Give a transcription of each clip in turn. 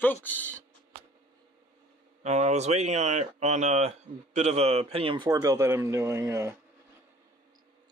folks. Uh, I was waiting on on a bit of a Pentium 4 build that I'm doing. Uh,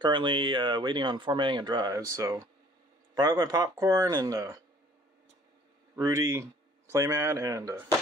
currently uh, waiting on formatting a drive, so brought out my popcorn and uh, Rudy playmat and uh,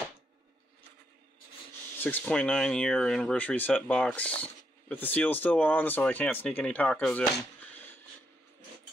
6.9 year anniversary set box with the seal still on, so I can't sneak any tacos in.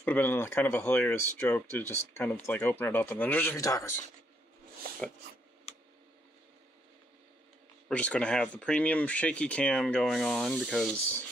Would have been kind of a hilarious joke to just kind of like open it up and then there's just tacos. But we're just going to have the premium shaky cam going on because.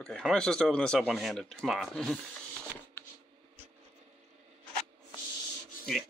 Okay, how am I supposed to open this up one handed? Come on. yeah.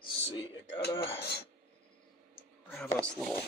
See, I gotta grab this little.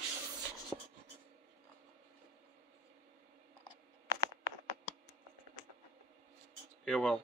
Well.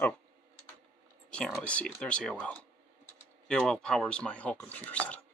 Oh. Can't really see it. There's AOL. AOL powers my whole computer setup.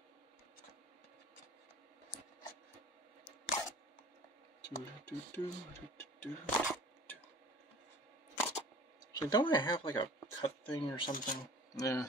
So don't I have like a cut thing or something? Yeah.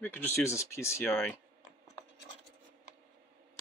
We could just use this PCI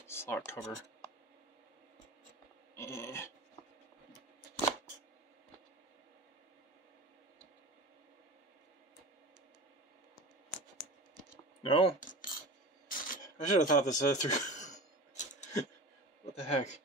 slot cover. Eh. No. I should have thought this through. what the heck?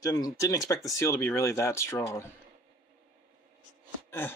Didn't didn't expect the seal to be really that strong. Eh.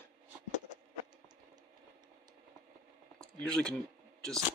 Usually can just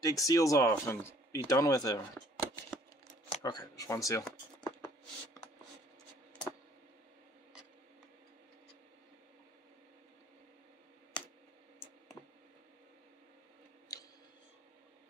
dig seals off and be done with it. Okay, there's one seal.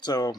So,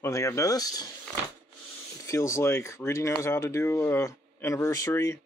one thing I've noticed, it feels like Rudy knows how to do a anniversary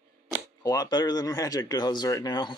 a lot better than Magic does right now.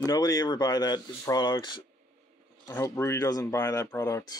Nobody ever buy that product. I hope Rudy doesn't buy that product.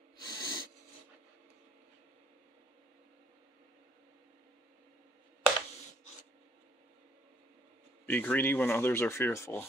Be greedy when others are fearful.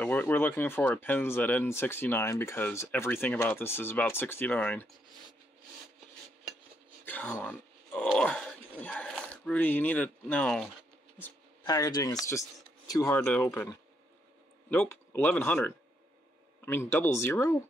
So we're, we're looking for pins that end 69 because everything about this is about 69. Come on. Oh, Rudy, you need a... No. This packaging is just too hard to open. Nope, 1100. I mean, double zero?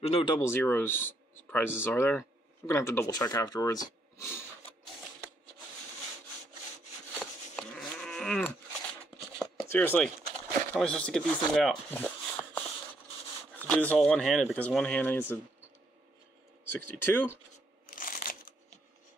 There's no double zeros prizes, are there? I'm gonna have to double check afterwards. Mm. Seriously, how am I supposed to get these things out? To do this all one-handed because one hand needs a 62.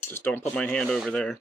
Just don't put my hand over there.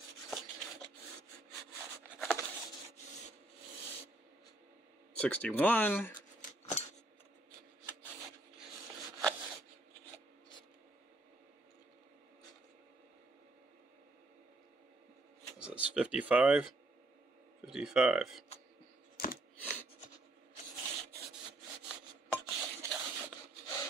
Sixty-one. So that's fifty-five. Fifty-five.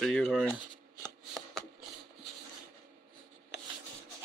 Serious video time.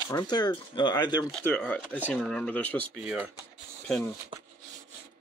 Aren't there? Uh, I there, there I seem to remember there's supposed to be a pin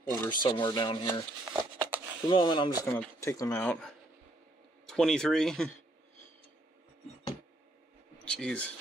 holder somewhere down here. For the moment, I'm just gonna take them out. Twenty-three. Jeez.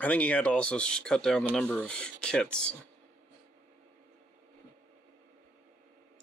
I think he had to also cut down the number of kits.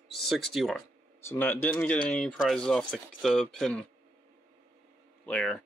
61. So not didn't get any prizes off the the pin layer.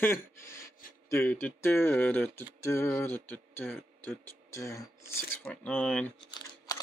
do, do, do, do, do, do, do, do, do, do. 6.9.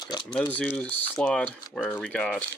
Got the Mezu slot where we got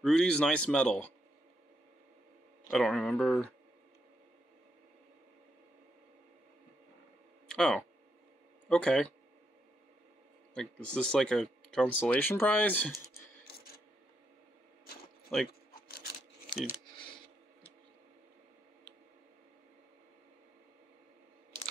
Rudy's Nice Metal. I don't remember. Oh. Okay. Like, is this like a consolation prize? like, you...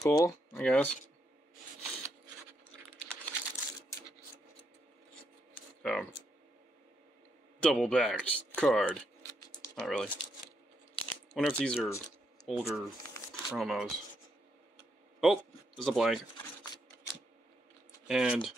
cool, I guess. Um, double backed card. Not really. Wonder if these are older promos. There's a blank. And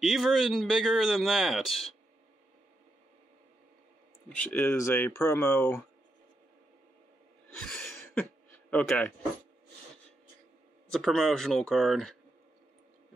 even bigger than that, which is a promo. okay. It's a promotional card.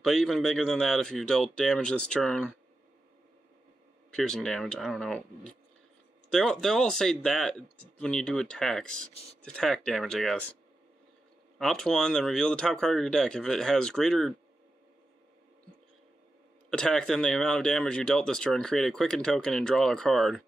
But even bigger than that if you dealt damage this turn. Piercing damage, I don't know. They all, they all say that when you do attacks. Attack damage, I guess. Opt one, then reveal the top card of your deck. If it has greater attack than the amount of damage you dealt this turn, create a quicken token and draw a card.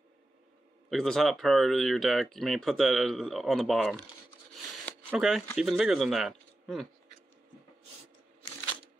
Look at the top part of your deck. You may put that on the bottom. Okay, even bigger than that. Hmm.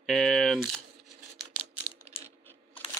And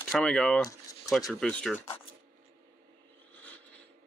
Kamigawa Collector Booster.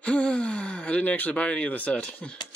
I didn't actually buy any of the set.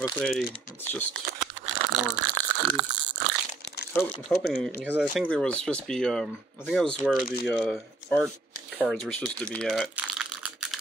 Hopefully, it's just more. Hope, hoping because I think there was supposed to be. Um, I think that was where the uh, art cards were supposed to be at.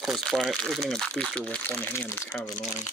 Course, by opening a booster with one hand is kind of annoying.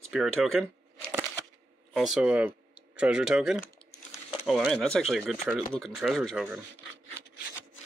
Spirit token. Also a treasure token. Oh man, that's actually a good tre looking treasure token.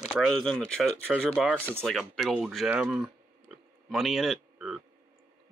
Like rather than the tre treasure box, it's like a big old gem with money in it. Or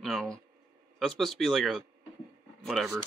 no, that's supposed to be like a whatever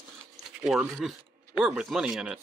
orb, orb with money in it.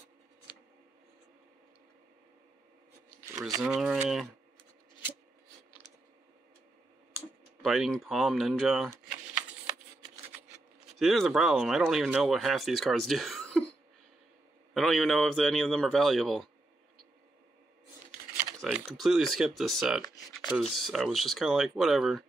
Rosary. Biting Palm Ninja. See, here's the problem. I don't even know what half these cards do. I don't even know if any of them are valuable. I completely skipped this set because I was just kind of like, whatever.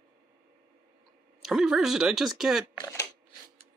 How many rares did I just get?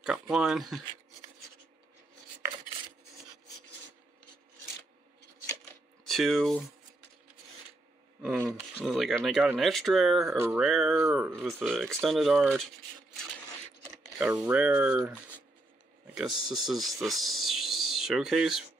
Got one. Two. Mm, like I got an extra rare, a rare with the extended art. Got a rare. I guess this is the showcase.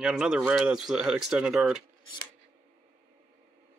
Got another rare that's extended art.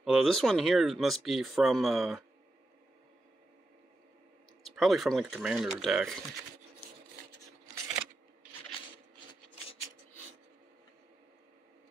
Although this one here must be from, uh, it's probably from like a commander deck.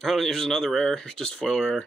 Oh, here's another rare, just foil rare.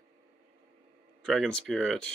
Dragon Spirit.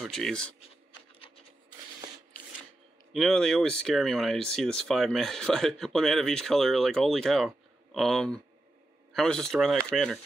Oh, jeez. You know, they always scare me when I see this five man, five, one man of each color, like, holy cow. Um, how is this to run that commander?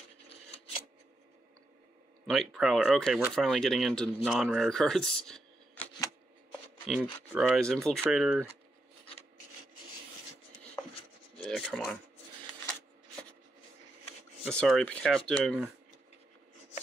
Night Prowler. Okay, we're finally getting into non-rare cards. Ink Rise Infiltrator. Yeah, come on. Sorry, Captain.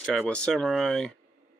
Was Samurai.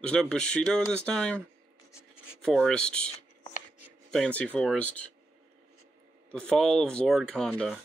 There's no Bushido this time. Forest. Fancy Forest. The Fall of Lord Konda.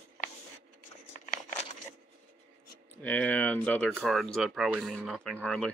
And other cards that probably mean nothing, hardly.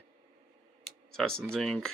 Assassin's Ink.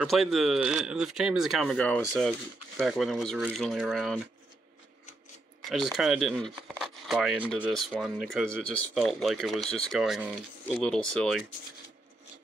I played the the Champions of Kamigawa set back when it was originally around. I just kind of didn't buy into this one because it just felt like it was just going a little silly.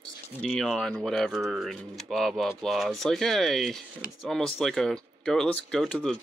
Just neon, whatever, and blah blah blah. It's like, hey, it's almost like a go. Let's go to the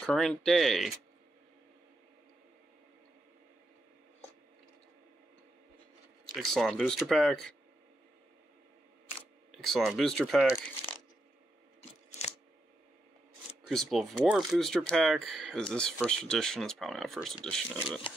current day. Ixalan booster pack. Ixalan booster pack. Crucible of War booster pack. Is this first edition? It's probably not first edition, is it?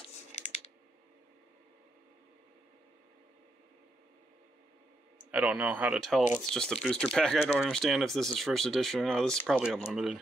I don't know how to tell. It's just a booster pack. I don't understand if this is first edition or not. This is probably unlimited.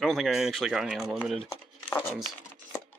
I don't think I actually got any unlimited ones.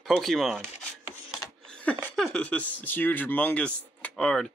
Pokemon. this huge, humongous card.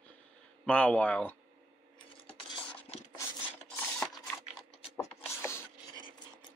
Mawile.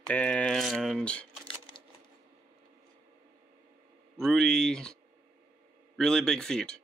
And Rudy, really big feet.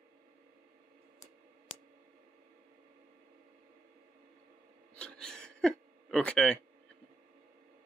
okay.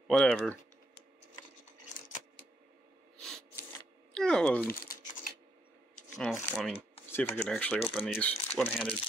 Whatever. Yeah, that wasn't well, let me see if I can actually open these one-handed.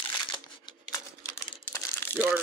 Yar.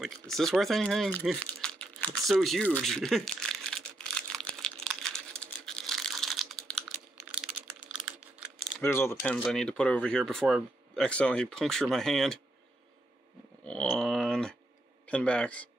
Like, is this worth anything? it's so huge. There's all the pens I need to put over here before I accidentally puncture my hand. One. Pin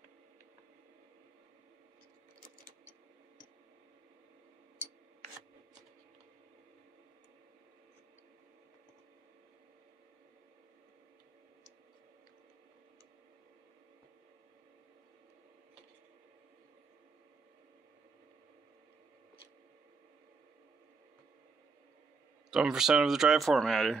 Seven percent of the drive formatted.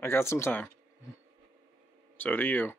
I got some time. So do you.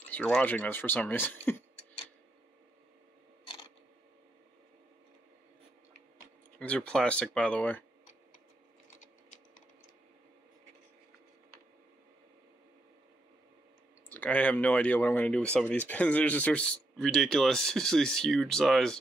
Because you're watching this for some reason. These are plastic, by the way. I have no idea what I'm going to do with some of these pins. They're just ridiculous. this huge size.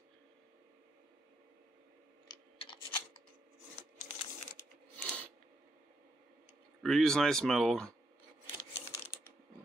Rudy's nice metal.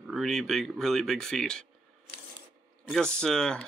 Rudy big, really big feet. I guess uh,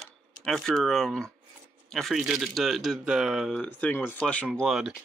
after um, after he did, did did the thing with Flesh and Blood,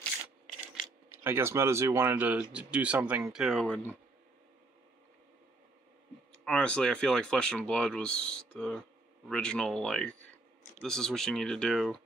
I guess MetaZoo wanted to do something too, and honestly, I feel like Flesh and Blood was the original. Like, this is what you need to do.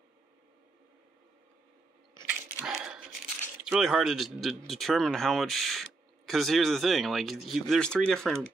It's really hard to, determine how much because here's the thing, like, he, there's three different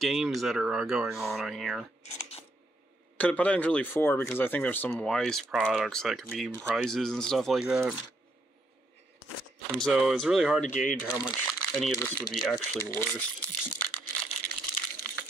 games that are, are going on on here. Could potentially four, because I think there's some Weiss products that could be prizes and stuff like that. And so it's really hard to gauge how much any of this would be actually worth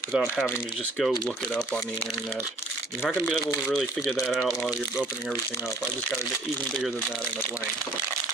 without having to just go look it up on the internet. You're not going to be able to really figure that out while you're opening everything up. I just got it even bigger than that in a blank.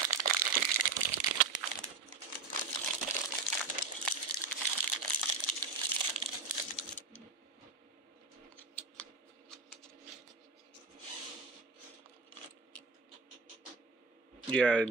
Yeah,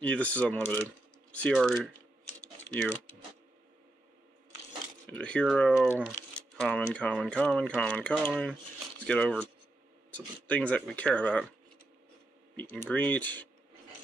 yeah, this is unlimited. CRU. a hero. Common, common, common, common, common. Let's get over to the things that we care about. Meet and greet.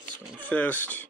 Swing fist.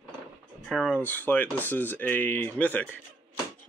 Heron's flight. This is a mythic.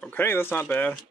Okay, that's not bad.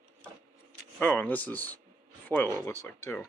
Oh, and this is foil, it looks like, too.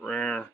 Rare.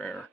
Rare.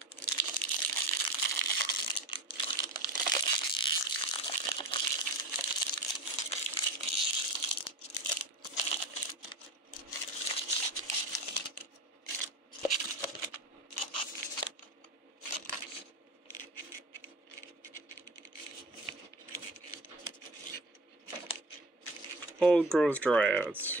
Old growth dryads.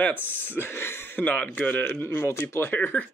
That's not good at multiplayer.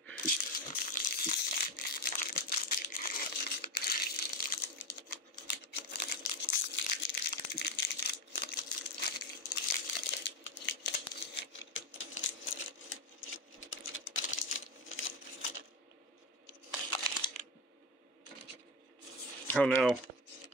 Oh no.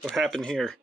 What happened here?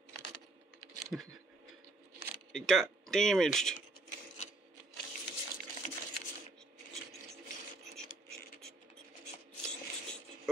it got damaged.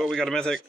Oh, we got a mythic.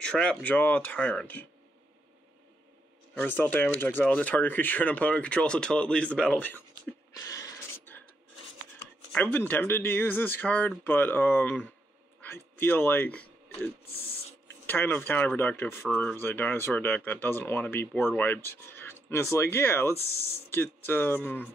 Trapjaw Tyrant. Or stealth damage, exile the target creature and opponent controls until it leaves the battlefield. I've been tempted to use this card, but um, I feel like it's kind of counterproductive for the dinosaur deck that doesn't want to be board wiped. And it's like, yeah, let's get um,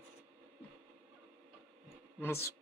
let's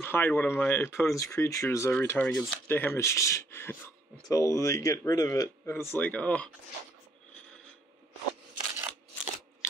hide one of my opponent's creatures every time it gets damaged until they get rid of it. And it's like, oh.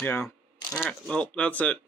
Yeah. Alright, well, that's it.